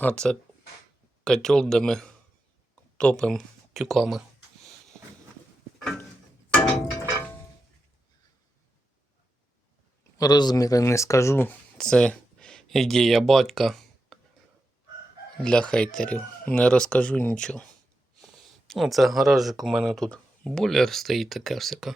А це котел, де ми топимо тюками. Розміри не скажу. Це ідея батька для хейтерів. Не розкажу нічого. Оце гаражик у мене тут бойлер стоїть таке всяке.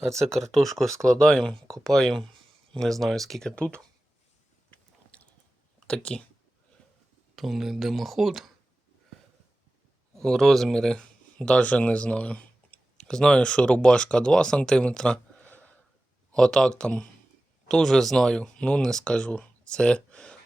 А це картошку складаємо, копаємо. Не знаю скільки тут. Такі. Повний димоход. Розміри навіть не знаю. Знаю, що рубашка 2 см. Отак там теж знаю, ну не скажу. Це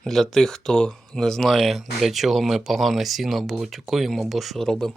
для тих, хто не знає, для чого ми погане сіно або тюкуємо, або що робимо.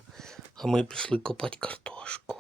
А ми пішли копати картошку.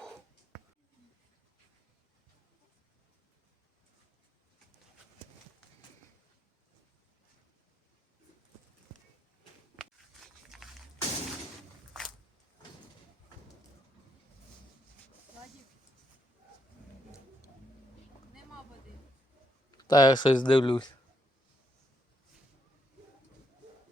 Та я щось дивлюсь.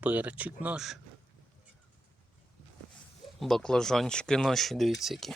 Перчик наш. Баклажанчики наші, дивіться які.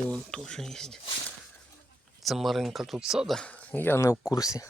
І вон теж є. Це Маринка тут сада, я не в курсі.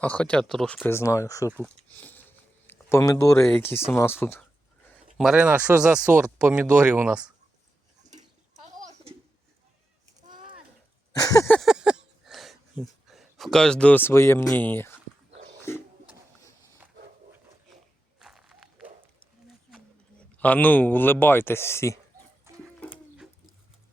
А хоча трошки знаю, що тут. Помідори якісь у нас тут. Марина, що за сорт помідорів у нас? В кожного своє мнение. А ну, улибайтесь всі.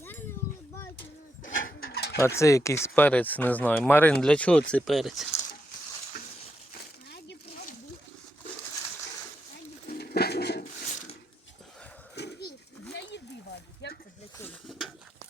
Я не улыбаюсь, у нас А це якийсь перець, не знаю. Марин, для чого цей перець?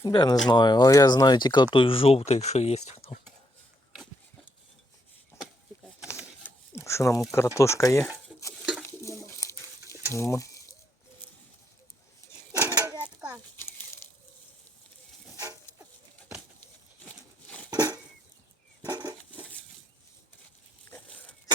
Я не знаю, а я знаю тільки той жовтий, що є. Що нам картошка є? Нема. Рядка.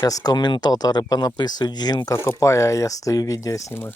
Зараз коментатори понаписують, жінка копає, а я стою відео знімаю.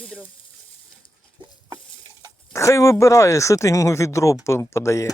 Відро. Хай вибирає, що ти йому відро подає.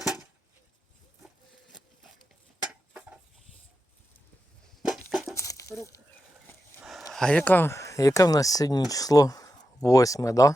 А яка, яке в нас сьогодні число? Восьме, да?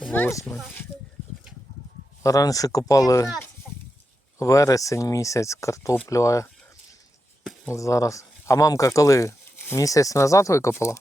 Восьме. Раніше копали вересень місяць картоплю, а зараз. А мамка коли? Місяць назад викопала?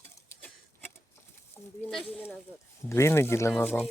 Дві неділі назад. Дві неділі назад.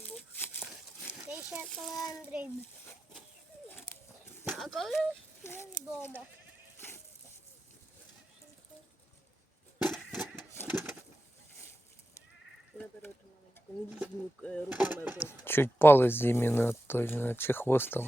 Ти ще коли Андрій був. А коли він вдома? Чуть палець зімі не той не чехвостило.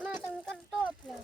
На там картопля.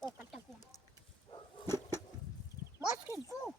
О, картопля. Маски жук.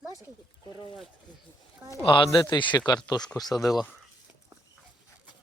Маски. Королевський жук. А де ти ще картошку садила?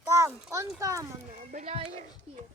Там. Он там, он, біля гірських.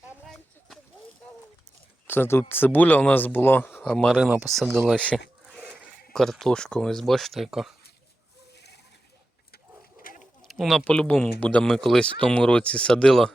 Там раніше цибулька. Це тут цибуля у нас була, а Марина посадила ще картошку. Ось бачите яка. Вона по-любому буде. Ми колись в тому році садила.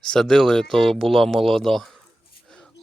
Садили, то була молода.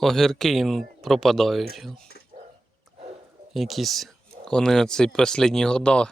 Огірки їм пропадають. Якісь вони ці останні года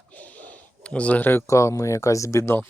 з огірками якась біда.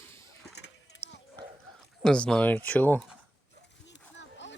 Не знаю чого.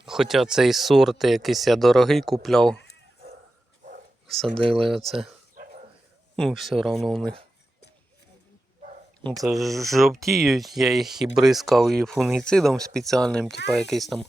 Хоча цей сорт якийсь я дорогий купляв. Садили оце. Ну, все одно вони. Це жовтіють, я їх і бризкав і фунгіцидом спеціальним, типа якийсь там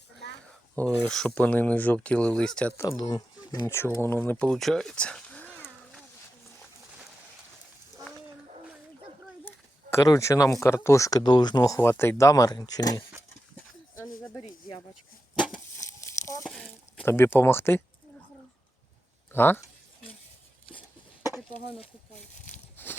е, щоб вони не жовтіли листя, та ну, нічого воно не виходить. Коротше, нам картошки должно хватить, да, Марин, чи ні? А ну заберіть з яблочка. Тобі помогти? А? Ти погано купаєш.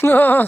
А!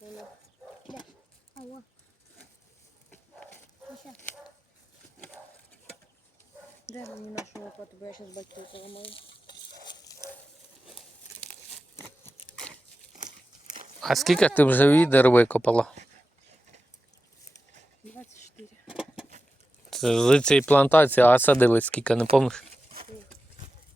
Воно, воно. Дай мені нашу лопату, бо я зараз батьку поламаю. А скільки ти вже відер викопала? 24. Це з цієї плантації, а садили скільки, не пам'ятаєш?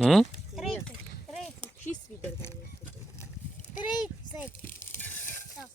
М? Ні, 30, 30, 6 відер мені. 30. Так.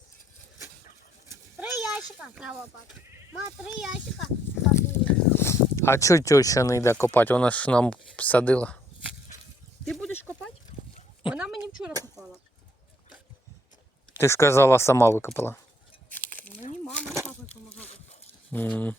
Три ящика на лопату. Ма, три ящика. А чого теща не йде копати? Вона ж нам садила. Ти будеш копати? Вона мені вчора копала. Ти ж казала, сама викопала. Мені мама з папою допомагала. М.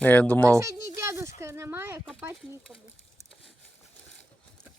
Я думав, Сьогодні дедушки немає, копати нікому.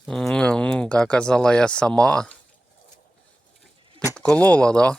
м, а казала я сама. Підколола, да?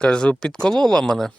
Кажу, підколола мене.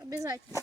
Обязательно.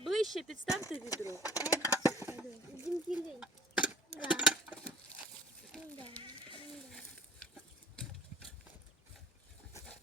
Ближче підставте відро.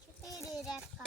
Четыре рядка.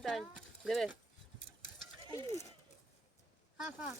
Стань. Диви. Ага.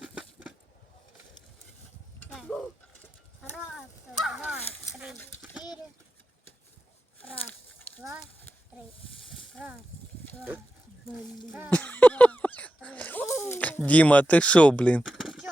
Діма, ти що, блін? Чё?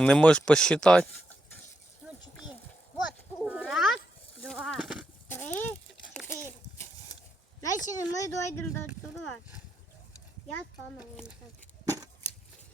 Не можеш посчитати? Ну, четыре. Вот. Раз, два, три, четыре. Значит, мы дойдем до туда. Я стану вон так.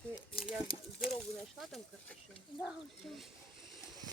Ти- Я здорову знайшла там картошу. Да, все.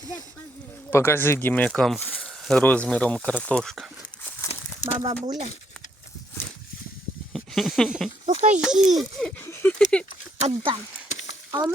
Дай покажи. Покажи, Дім, яким розміром картошка. Баба Буля. Покажи. Отдай. А он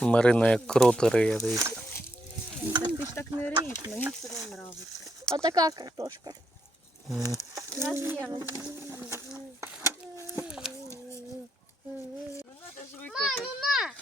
Марина як кротери, я дивлюся. Так ти ж так не риєш, мені це не подобається. Вот такая картошка.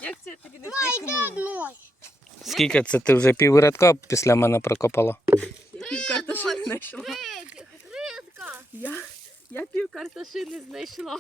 Як це тобі не. Скільки це ти вже піврядка після мене прокопала? Картошини знайшла. Я, я пів картошини знайшла.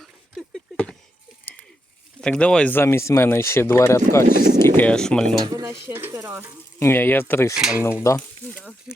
Так давай замість мене ще два рядка, чи скільки я шмальнув. Вона ще стара. Ні, я три шмальнув, да? Да.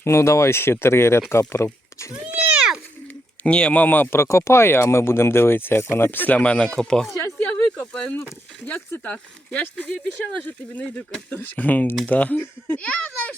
Ну давай ще три рядка про. Ні, мама прокопає, а ми будемо дивитися, як вона після мене копає. Зараз я викопаю. Ну, як це так? Я ж тобі обіцяла, що тобі знайду картошку. Да,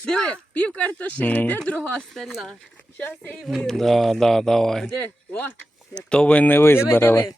Диви, пів картошини, Мгм. де друга стальна? Зараз я її вирву. да, да, давай. Де? О, То ви не ви диви, збирали.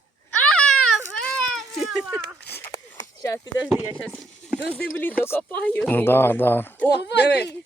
Зараз, підожди, я зараз до землі докопаю. Да, да. О, диви.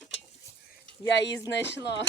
Я її знайшла.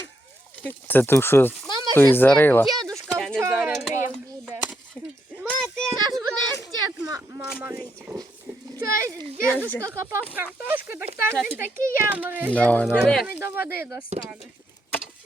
Це ту, що Мама, ти і зарила. дедушка Я не зарила. буде. Зараз буде стек, мама рить. Щось дедушка копав картошку, так там він такі ями. Давай, давай. він до води достане.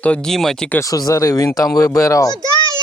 То Діма тільки що зарив, він там вибирав. Да,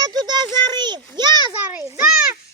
я туди зарив. Я зарив. Да,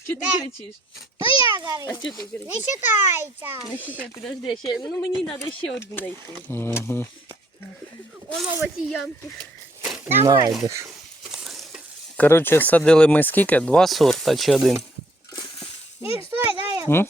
Чи ти кричиш? то я А зарив. що ти Не кричиш? вважається. Ну, ще, підожди, ще, ну мені треба ще одну знайти. Угу. Воно в ці ямки. Найдеш. Коротше, садили ми скільки? Два сорта чи один? Іх, стой, дай я М?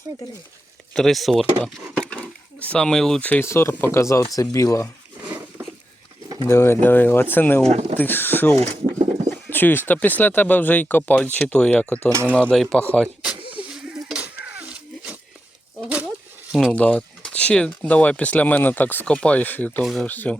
Три сорта. Самий лучший сорт показав це біла. Диви, диви, оце не у. Ти що? Чуєш, та після тебе вже і копати, чи то як ото не треба і пахати. Огород? Ну так. Да. Ще давай після мене так скопаєш і то вже все.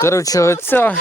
Коротше, оця,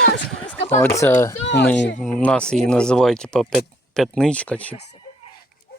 оця ми, нас її називають типа п'ят- п'ятничка чи.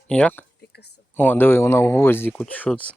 Як? Пікасо. О, диви, вона в гвоздіку, чи що це?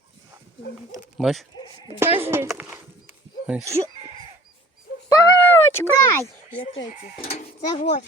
Бач? Кажи. Ось. Дай. Це? Гвоздь.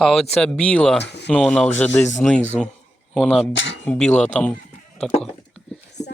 А оця біла, ну вона вже десь знизу. Вона б- біла там така.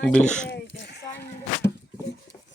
Більш. Сані.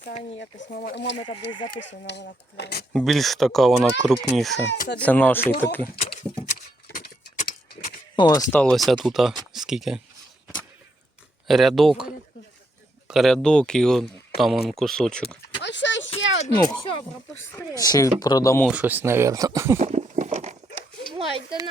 Сані якось мама, у мами там десь записано, вона купувала. Більш така вона крупніша. Це наший такий. Ну, осталося тут а, скільки. Рядок. Рядок і от там он кусочок. Ось що, ще одне, ну. Ще продамо щось, мабуть.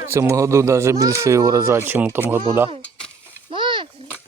В цьому году навіть більше урожай, ніж у тому году, так? Да?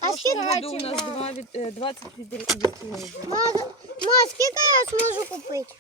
А скільки у нас 20 відрізків. Ма, я зможу купити?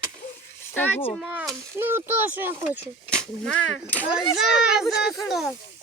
Кстати, мам. Ну, то, що я хочу. Ма, за, за 100.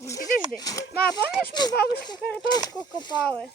Підожди. Ма, пам'ятаєш, ми бабушка картошку копали?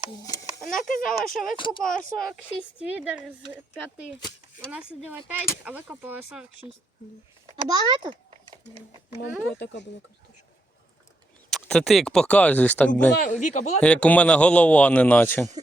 Вона казала, що викопала 46 відер з 5. Вона сидила 5, а викопала 46. А багато? Мамка така була картошка. Це ти як показуєш, так ну, блядь. Була, Віка була Як у мене голова не наче.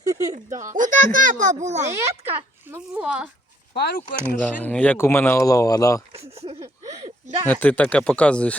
Да. Отака була? Рідка? Ну була. пару картошин. Як у мене голова, так. Да. А ти таке показуєш.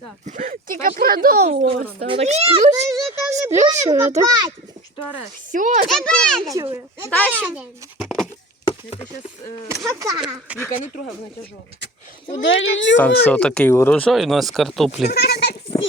Так. Тільки ту сторону. Так сплющили. так. Що раз? Все, закончили. Дальше. Это сейчас... Э, Вика, не трогай, вона тяжела. Так що такий урожай у нас картоплі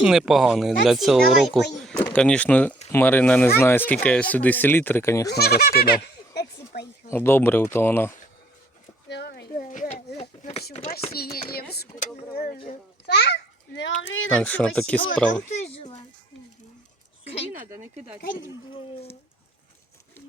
непоганий для цього року. Звісно, Марина не знає, скільки я сюди селітри, звісно, розкидав. Добре, то вона. Давай. На всю Васильевську. Не ори, Так на що всю такі Васильівську. справи. Там ти жила. Сюди надо не кидати.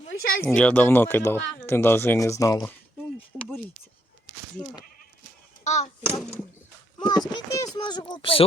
Ми щас Я їх давно там кидав, переварили. ти навіть і не знала. Ну, уберіться. Віка. А, там. Ма, скільки я зможу купити? Все,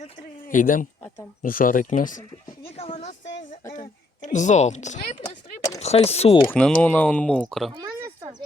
За три. йдемо А там? жарить м'ясо. Віка, воно стоїть за А е, там? три. Завтра. Три плюс три плюс Хай сохне, ну вона вон мокра. У мене 100. 10?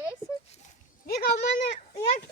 Віка, у мене як?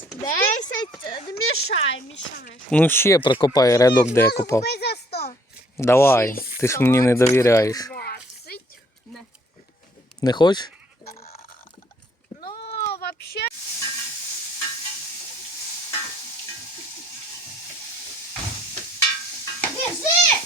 10. Мішай, мішай. Ну ще прокопай рядок, де я копав. Купи за 100. Давай, ти ж мені не довіряєш. 20. Не. Не хочеш? Ну, вообще... Держи!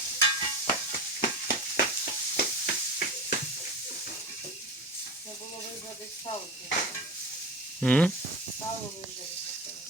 М?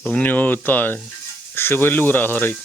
В нього та шевелюра горить.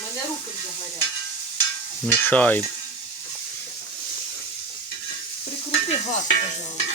У мене руки вже горять. Мішає. Прикрути газ, пожалуйста.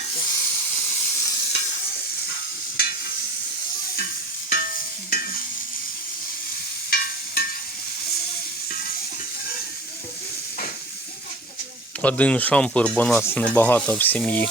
Один шампур, бо нас небагато в сім'ї.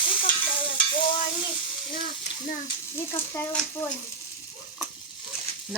Віка в телефоні. На, на, Віка в телефоні.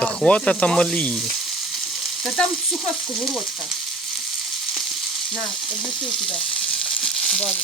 Та хвата там олії. Та там суха сковородка. На, однеси сюди. Ваня.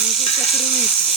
Ну, вже це принесли.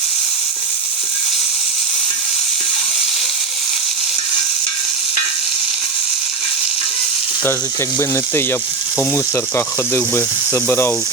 Кажуть, якби не ти, я б по мусорках ходив би, забирав.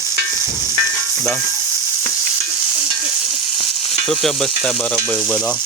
Да? Що б я без тебе робив би, да?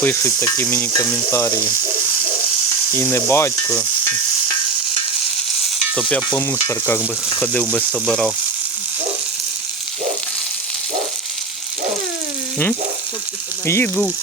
Пишуть такі мені коментарі. І не батько. То б я по мусорках би ходив би собирав. М? Їду.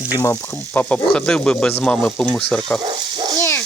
Діма, папа б ходив би без мами по мусорках. Ні.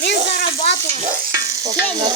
Він зарабатує.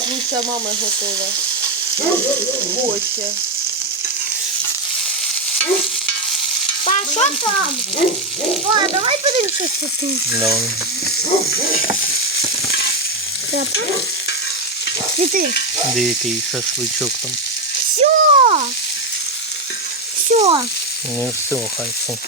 У лучша мама готова. Хоче. Па, що там? О, давай подивимося, що тут. Давай. Цвіти. Де який шашличок там. Все. Все. Не все, хай все.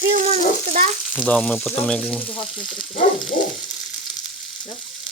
Ти можеш туди? Да, ми потім як.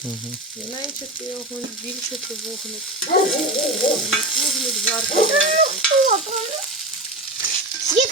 Угу. Зменшити огонь, збільшити вогник. Вогник, вогник, жарко, жарко.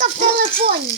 В телефоні.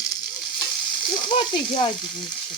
Ну хватить ядівниці.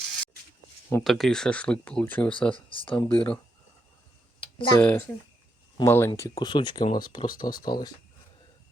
Ось такий шашлик получився з тандира. Це вкусно. маленькі кусочки у нас просто остались.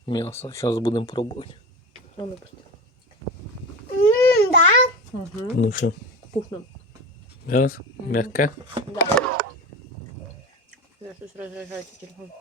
М'ясо. Зараз будемо пробувати. Воно да. Угу. Ну що, Вкусно. м'ясо? М'яке? Да. Я щось розряджається телефон.